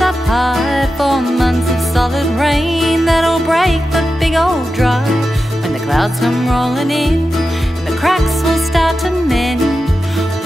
apart for months of solid rain that'll break the big old dry. When the clouds come rolling in and the cracks will start to mend,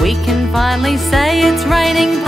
we can finally say it's raining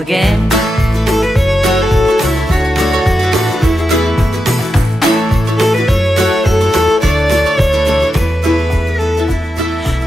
again.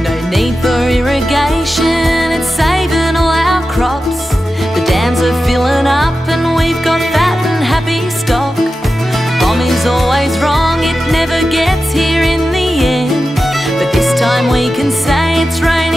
No need for irrigation, it's saving all our crops. The dams are filling up and we've got fat and happy stock. BOM is always wrong, it never gets here in the end. But this time we can say it's raining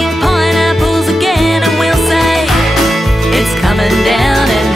down and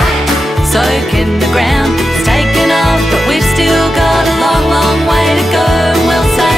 soaking the ground. It's taken off, but we've still got a long, long way to go. And we'll say,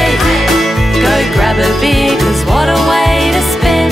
go grab a beer, cause what a way to spend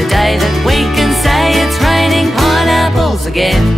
the day that we can say it's raining pineapples again.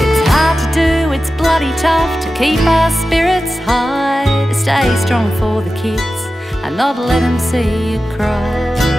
It's hard to do, it's bloody tough to keep our spirits high, to stay strong for the kids and not let them see you cry.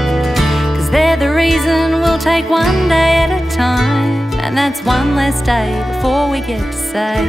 They're the reason we'll take one day at a time And that's one less day before we get to say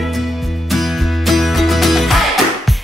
hey!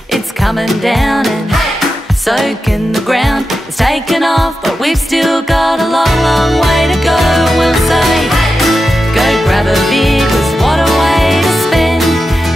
It's coming down and hey! soaking the ground It's taken off but we've still got a long, long way to go We'll say, hey! go grab a beer cause what a way to spend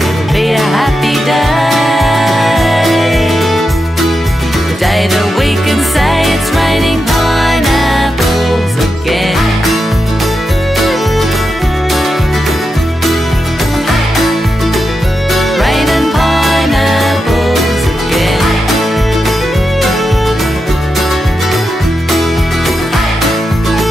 It'll be a happy day